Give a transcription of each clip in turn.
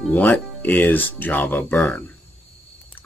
What is Java Burn?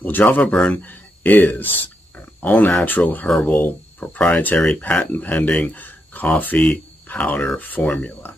Well, Java Burn is an all natural herbal proprietary patent pending coffee powder formula.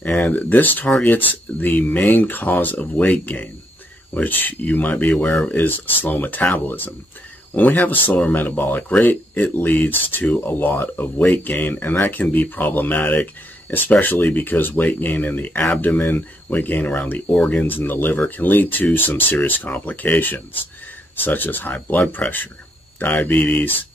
And this targets the main cause of weight gain, which you might be aware of is slow metabolism. When we have a slower metabolic rate, it leads to a lot of weight gain, and that can be problematic, especially because weight gain in the abdomen, weight gain around the organs and the liver can lead to some serious complications, such as high blood pressure, diabetes,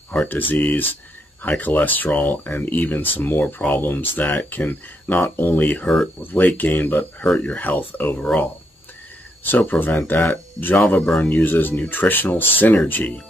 heart disease, high cholesterol, and even some more problems that can not only hurt with weight gain, but hurt your health overall. So prevent that, Java Burn uses nutritional synergy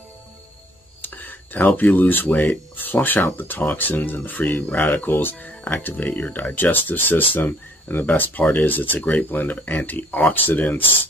to help you lose weight, flush out the toxins and the free radicals, activate your digestive system, and the best part is it's a great blend of antioxidants,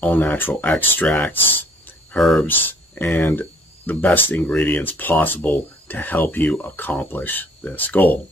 all natural extracts, herbs, and the best ingredients possible to help you accomplish this goal.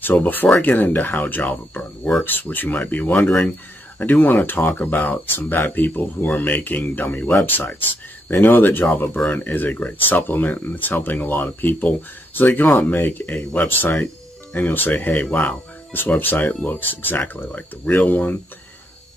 So before I get into how Java Burn works, which you might be wondering, I do want to talk about some bad people who are making dummy websites. They know that Java Burn is a great supplement and it's helping a lot of people. So they go out and make a website and you'll say, hey, wow, this website looks exactly like the real one.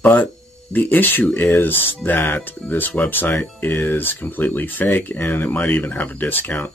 But the issue is that this website is completely fake and it might even have a discount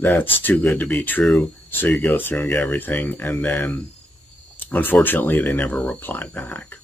that's too good to be true. So you go through and get everything and then unfortunately they never reply back.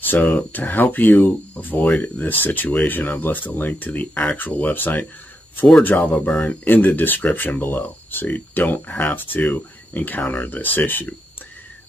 So to help you avoid this situation, I've left a link to the actual website for Java Burn in the description below. So you don't have to encounter this issue.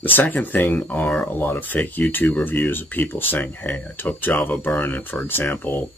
The second thing are a lot of fake YouTube reviews of people saying, hey, I took Java Burn and for example,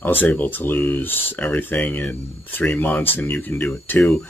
I was able to lose everything in three months and you can do it too.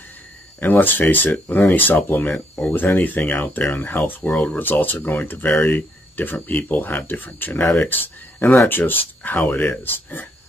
And let's face it, with any supplement or with anything out there in the health world, results are going to vary different people have different genetics, and that's just how it is.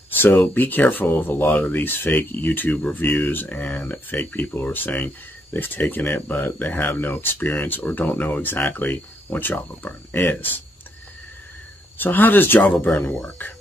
So be careful of a lot of these fake YouTube reviews and fake people who are saying they've taken it, but they have no experience or don't know exactly what Java Burn is. So how does Java Burn work?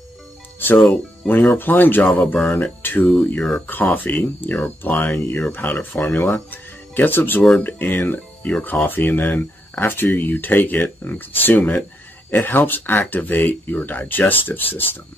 So when you're applying Java Burn to your coffee, you're applying your powder formula, it gets absorbed in your coffee and then after you take it and consume it, it helps activate your digestive system.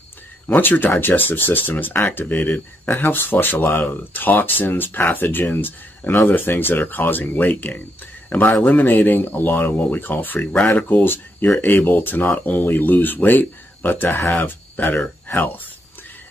Once your digestive system is activated, that helps flush a lot of the toxins, pathogens, and other things that are causing weight gain. And by eliminating a lot of what we call free radicals, you're able to not only lose weight, but to have better health.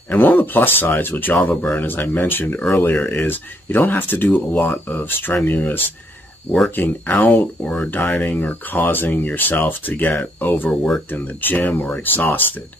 And one of the plus sides with Java Burn, as I mentioned earlier, is you don't have to do a lot of strenuous working out or dieting or causing yourself to get overworked in the gym or exhausted.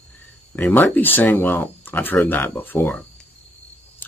Now, you might be saying, well, I've heard that before.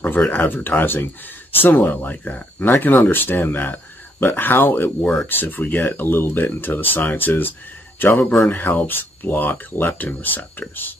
I've heard advertising similar like that. And I can understand that. But how it works, if we get a little bit into the sciences, Java Burn helps block leptin receptors.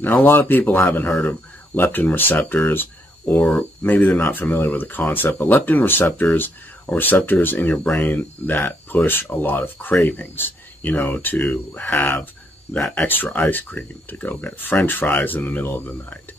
Now, a lot of people haven't heard of leptin receptors, or maybe they're not familiar with the concept, but leptin receptors or receptors in your brain that push a lot of cravings, you know, to have that extra ice cream, to go get french fries in the middle of the night,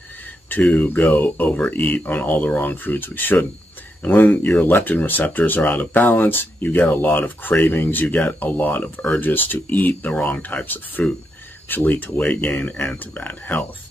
to go overeat on all the wrong foods we shouldn't. And when your leptin receptors are out of balance, you get a lot of cravings, you get a lot of urges to eat the wrong types of food, which lead to weight gain and to bad health.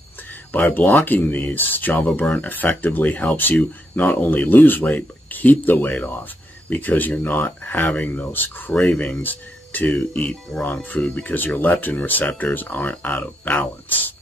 By blocking these, Java Burn effectively helps you not only lose weight, but keep the weight off because you're not having those cravings to eat wrong food because your leptin receptors aren't out of balance.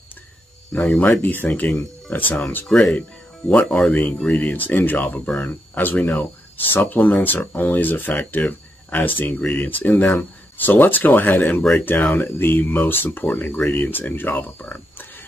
Now you might be thinking, that sounds great. What are the ingredients in Java Burn? As we know, supplements are only as effective as the ingredients in them. So let's go ahead and break down the most important ingredients in Java Burn.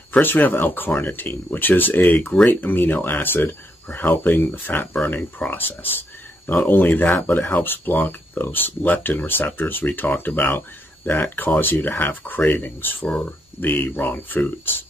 First, we have L-carnitine, which is a great amino acid for helping the fat burning process. Not only that, but it helps block those leptin receptors we talked about that cause you to have cravings for the wrong foods.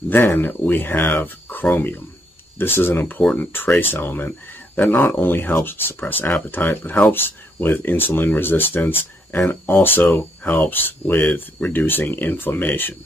Then we have chromium. This is an important trace element that not only helps suppress appetite, but helps with insulin resistance and also helps with reducing inflammation.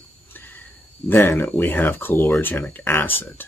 Then we have chlorogenic acid.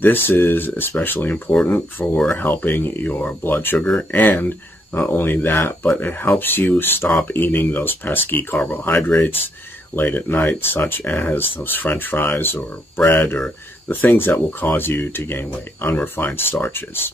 This is especially important for helping your blood sugar and not only that, but it helps you stop eating those pesky carbohydrates late at night, such as those french fries or bread or the things that will cause you to gain weight, unrefined starches.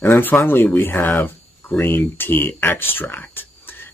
And then finally, we have green tea extract.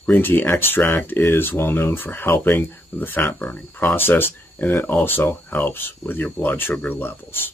Green tea extract is well known for helping with the fat burning process, and it also helps with your blood sugar levels.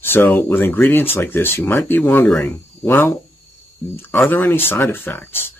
So, with ingredients like this, you might be wondering, well, are there any side effects?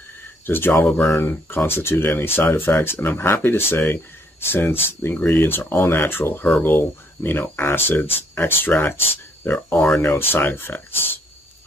Does Java Burn constitute any side effects? And I'm happy to say, since the ingredients are all natural, herbal, amino acids, extracts, there are no side effects.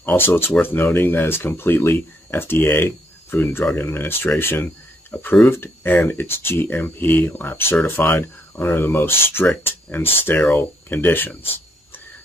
Also, it's worth noting that it's completely FDA, Food and Drug Administration, approved, and it's GMP lab certified under the most strict and sterile conditions.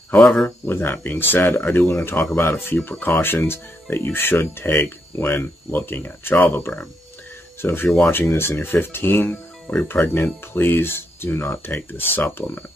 However, with that being said, I do want to talk about a few precautions that you should take when looking at Java Burn. So if you're watching this and you're 15 or you're pregnant, please do not take this supplement.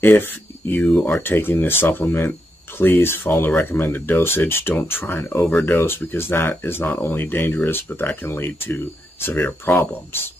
If you are taking this supplement, please follow the recommended dosage. Don't try and overdose because that is not only dangerous, but that can lead to severe problems.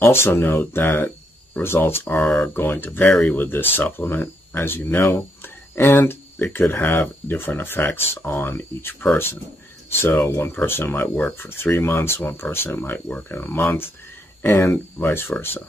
Also note that results are going to vary with this supplement, as you know, and it could have different effects on each person. So one person might work for three months, one person might work in a month, and vice versa.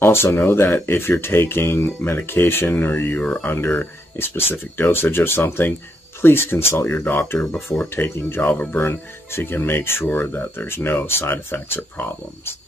Also know that if you're taking medication or you're under a specific dosage of something, please consult your doctor before taking Java Burn so you can make sure that there's no side effects or problems.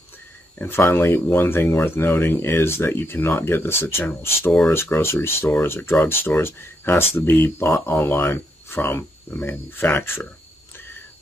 And finally, one thing worth noting is that you cannot get this at general stores, grocery stores, or drug stores. It has to be bought online from the manufacturer.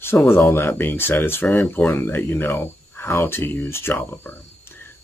So with all that being said, it's very important that you know how to use Java Burn.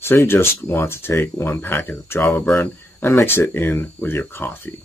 So you just want to take one packet of Java Burn and mix it in with your coffee.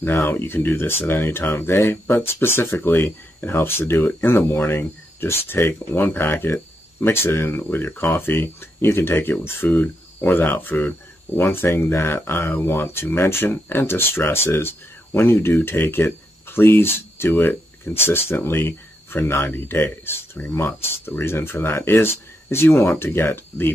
Now, you can do this at any time of day, but specifically, it helps to do it in the morning. Just take one packet, mix it in with your coffee. You can take it with food or without food. One thing that I want to mention and to stress is when you do take it, please do it consistently for 90 days, three months. The reason for that is, is you want to get the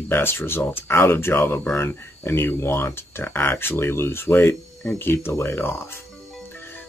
best results out of Java Burn and you want to actually lose weight and keep the weight off.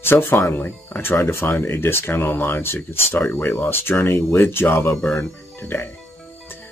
So finally, I tried to find a discount online so you could start your weight loss journey with Java Burn today.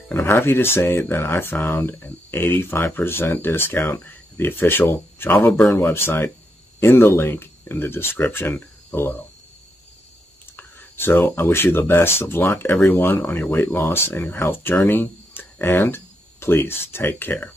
And I'm happy to say that I found an 85% discount at the official Java Burn website in the link in the description below. So I wish you the best of luck, everyone, on your weight loss and your health journey. And please take care.